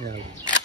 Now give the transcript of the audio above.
Yeah.